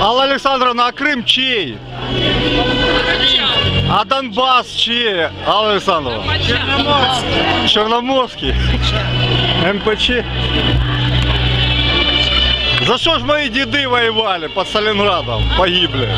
Алла Александровна, а Крым чей? А Донбасс чей, Алла Александровна? Черноморский. МПЧ. За что ж мои деды воевали под Сталинградом? Погибли.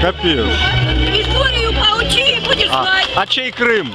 Капец. Историю поучи и будешь А, знать. а чей Крым?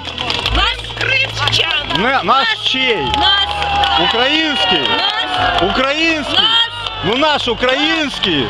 Наш крымчан. На- наш чей? Наш. Украинский? Наш. Украинский? Наш. Ну наш украинский.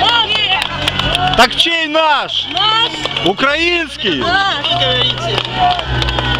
Наш. Так чей наш? Наш. Украинский? Наш.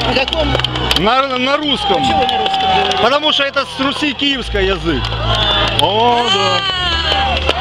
На каком? На, на русском. На русском говорите? Потому что это с Руси киевский язык. О, да.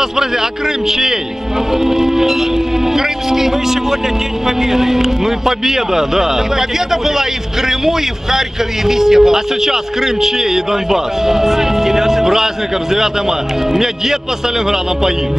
Можно спросить, а Крым чей? Крымский. Мы сегодня День Победы. Ну и победа, да. Победа была и в Крыму, и в Харькове, и везде была. А сейчас Крым чей и Донбасс? Праздником, с 9 мая. У меня дед по Сталинградам погиб.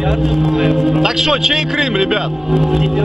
Так что, чей Крым, ребят?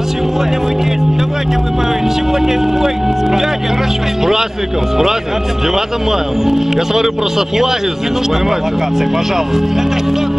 Сегодня мы день. Давайте мы поговорим. Сегодня мой дядя С праздником, с праздником, с 9 мая. Я смотрю просто флаги здесь, понимаете? пожалуйста.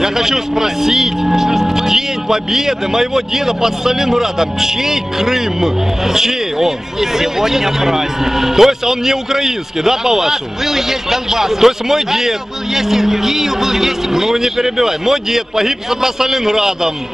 Я хочу спросить, в день победы моего деда под Сталинградом, чей Крым? Чей он? Сегодня праздник. То есть он не украинский, да, по-вашему? Был и есть Донбасс. То есть мой дед, Был, есть и Киев, был, есть и... ну вы не перебивайте, мой дед погиб под Сталинградом.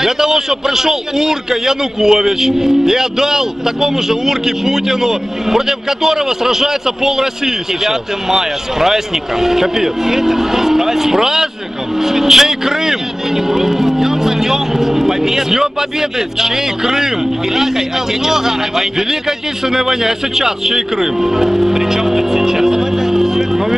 Для того, чтобы пришел Урка Янукович и отдал такому же Урке Путину, против которого сражается пол России сейчас. 9 мая с праздником. Капец. С С праздником. Чей Крым? С Днем С Победы. Днем Победы? Чей Крым? Великой Отечественной войны. Великой Отечественной войне, а сейчас чей Крым? Причем тут сейчас?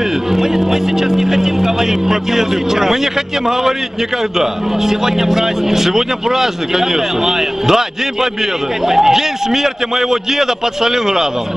Мы, мы сейчас не хотим говорить тему сейчас. мы не хотим говорить никогда. Сегодня праздник. Сегодня праздник, 9 конечно. мая. Да, День Победы. Великой Победы. День смерти моего деда под Сталинградом.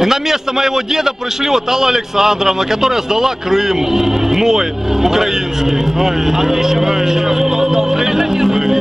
И на место моего деда пришли вот Алла Александровна, которая сдала Крым, мой, украинский. Ты еще раз, еще раз, кто сдал Крым?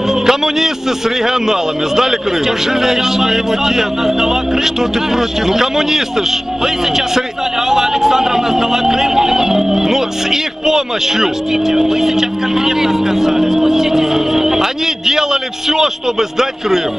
Коммунисты с регионалами сдали Крым. Пожалеешь своего деда. Что ты против? Ну коммунисты ж, Вы сейчас Сре- сказали, Алла Александровна сдала Крым. ну с их помощью. Подождите, вы сейчас конкретно сказали. Спуститесь. Они делали все, чтобы сдать Крым.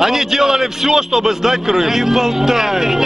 Они делали все, чтобы сдать Крым. Не болтай.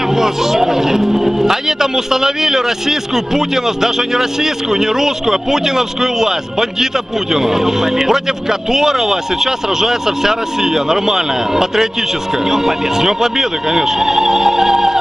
Они там установили российскую Путиновскую, даже не российскую, не русскую, а путиновскую власть, бандита Путина, против которого сейчас сражается вся Россия, нормальная, патриотическая. С Днем Победы. С Днем Победы, конечно.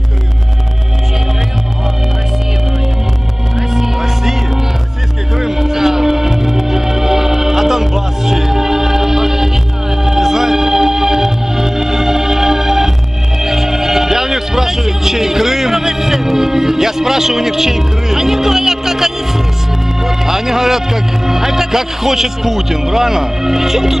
Как, хочет Путин, правильно? Чем тут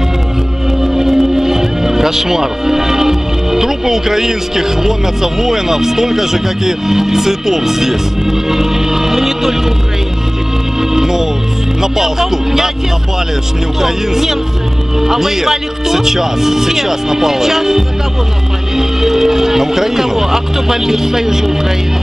Кошмар. Трупы украинских ломятся воинов столько же, как и цветов здесь. Ну не только украинские. Ну, напал Я кто? На- те- напали ж не Кто? украинцы. Немцы. А Нет, воевали кто? сейчас, Кем? сейчас напало. Сейчас на кого напали? На Кого? Украину. А кто бомбил свою же Украину?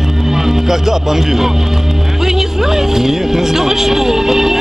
Когда бомбили? Вы не знаете? Нет, не Да знаю. вы что?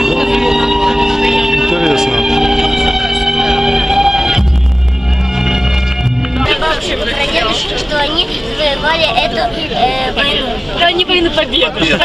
Не военной победы.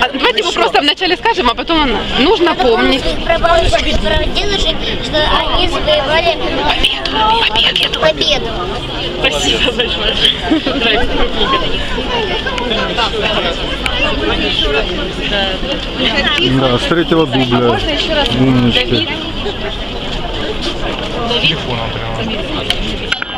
А Давайте мы просто вначале скажем, а потом нужно помнить. Про бабушек про дедушек, что они завоевали победу. победу. Спасибо большое. Да, с третьего дубля. Умнички.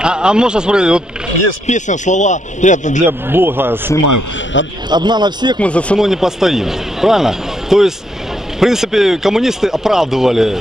А, а можно спросить, вот есть песня, слова, я для Бога снимаю. Од- Одна на всех мы за ценой не постоим. Правильно? То есть, в принципе, коммунисты оправдывали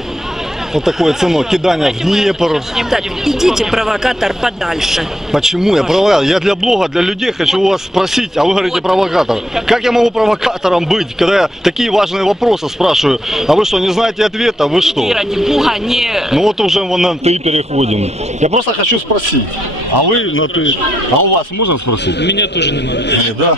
вот такое ценой, кидание в Днепр. Так, идите, провокатор, подальше. Почему я провокатор? Я для блога, для людей хочу у вас спросить, а вы говорите провокатор. Как я могу провокатором быть, когда я такие важные вопросы спрашиваю? А вы что, не знаете ответа? Вы что? И ради бога не... Ну вот уже вон на ты переходим. Я просто хочу спросить. А вы на ты? А у вас можно спросить? Меня тоже не надо. Не, да?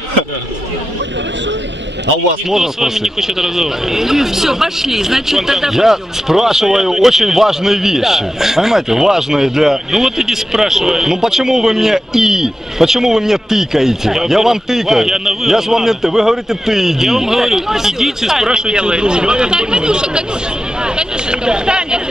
А у вас можно с вами не спросить? хочет разговаривать. Все, пошли, значит, тогда Я пойдем. спрашиваю очень важные вещи. Понимаете, важные для... Ну вот иди спрашивай. Ну почему вы мне и? Почему вы мне тыкаете? Я, Я вам тыкаю. я на вы, Я же вам не ты. Вы говорите ты иди. Я вам говорю, идите, спрашивайте у друга. Танюша, Танюша, Танюша, Таня,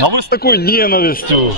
А вы с такой ненавистью.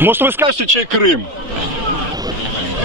Может вы скажете, чей Крым?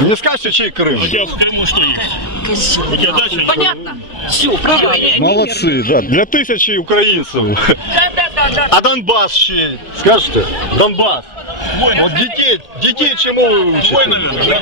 Не скажете, чей Крым? У тебя в Крыму что есть? У тебя дача? Понятно? Все, правильно. Молодцы, да. Для тысячи украинцев. А Донбасс чей? Скажете? Донбасс. Вот детей, детей чему вы учите?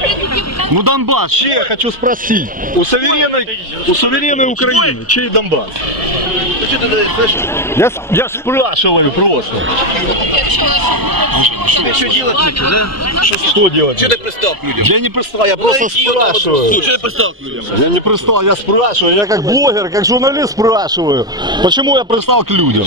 Ну Донбасс, чей я хочу спросить? У суверенной, у суверенной Украины, чей Донбасс? Я, я спрашиваю просто. Что делать хочешь, да? Что делать? Что ты пристал к людям? Я не пристал, я просто спрашиваю. Что ты пристал к людям? Я не пристал, я спрашиваю. Я как блогер, как журналист спрашиваю. Почему я пристал к людям?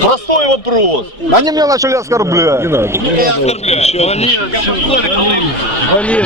Простой вопрос. Они меня начали оскорблять. Не надо.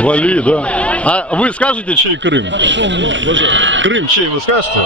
Вали, да. А вы скажете, чей Крым? Крым чей, вы скажете?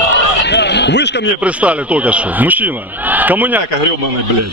Вы же ко мне пристали только что, мужчина. Коммуняка гребаный, блядь.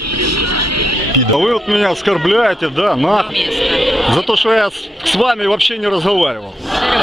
А вы вот меня оскорбляете, да, нахуй. За то, что я с, с вами вообще не разговаривал.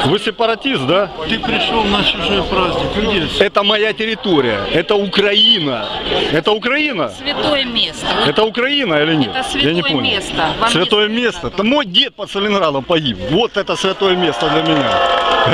Вы сепаратист, да? Ты пришел на чужой праздник. Где? Это моя территория. Это Украина. Это Украина? Святое место. Это Украина или нет? Это Я не святое понял. место. Вам святое место. Это мой дед под Сталинградом погиб. Вот это святое место для меня.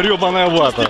Гребаная вата.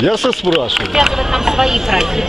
Я все спрашиваю. Связывать нам свои праздники.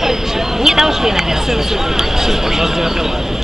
Не должны, наверное.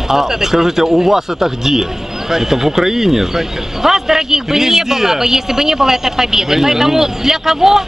А скажите, у вас это где? Это в Украине? Вас, дорогих, бы не Везде. было бы, если бы не было этой победы. Поэтому для кого?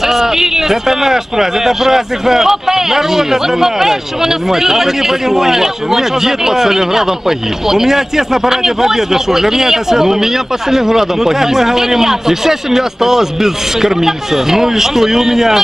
Це спільне Это наш праздник, это праздник на... По-перше, от по-перше, у нас это не понимаете. У меня дед под Сталинградом погиб. У меня отец на параде победы шел. Для меня это Ну, свято. у меня под Сталинградом Ну так погиб. мы говорим. И вся семья осталась без кормильца. Ну и что, и у меня...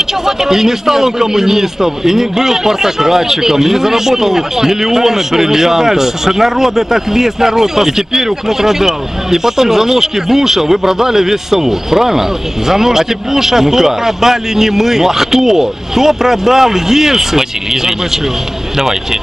И не стал он коммунистом, и не был партократчиком, и не заработал миллионы Хорошо, ну что дальше? бриллиантов. Что Народ, так весь народ И теперь у- ну, продал. И потом за ножки Буша вы продали весь совок, правильно? За ножки А теперь- Буша ну то как? Продали не мы. Ну а кто? Кто продал Ельцин? Василий, извините. Давайте.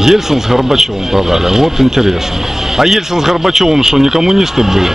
Ельцин с Горбачевым продали. Вот интересно. А Ельцин с Горбачевым что, не коммунисты были?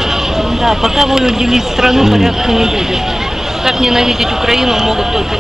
Да, пока волю делить страну, порядка не будет. Так ненавидеть Украину могут только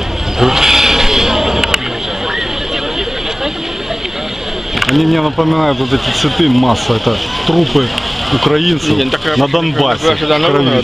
Они мне напоминают вот эти цветы масса. Это трупы украинцев на Донбассе. Крови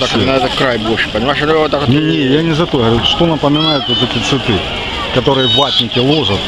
все. этот край больше, понимаешь? Вот так Не-не, я не за то. Говорю, что напоминают вот эти цветы, которые ватники ложат.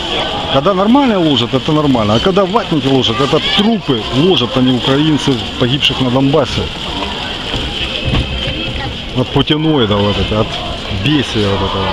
Когда нормально ложат, это нормально. А когда ватники ложат, это трупы ложат они украинцев, погибших на Донбассе. От путиноида вот это, от бесия вот этого.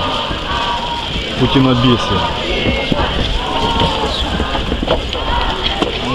Путинобесия.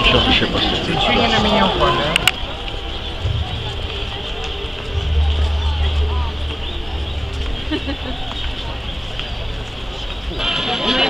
你吃你的，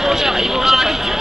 我吃我的。